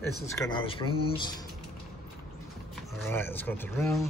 This is Coronado Springs. All right, let's go to the room.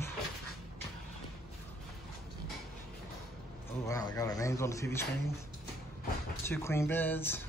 Oh wow, I got our names on the TV screen. Two queen beds.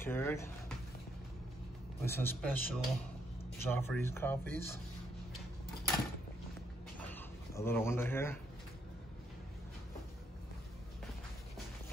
Keurig with some special Joffrey's coffees. A little window here.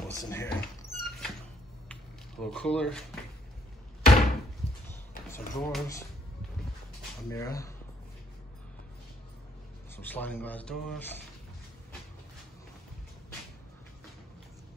What's in here? A little cooler. Some drawers. A mirror. Some sliding glass doors.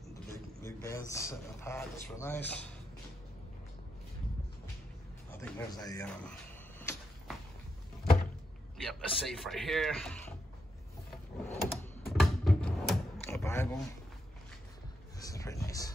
The big, big beds sitting up high. That's real nice. I think there's a, um, yep, a safe right here. A Bible. This is pretty nice.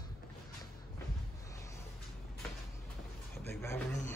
A big bedroom.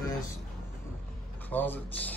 This closets.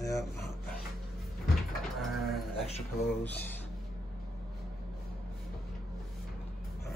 Yep. And extra pillows.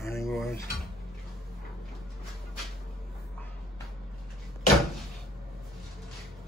Ironing board.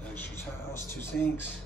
Extra towels, two sinks.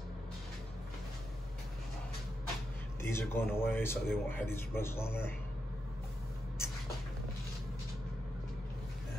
These are going away, so they won't have these much longer.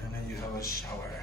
And then you have a shower.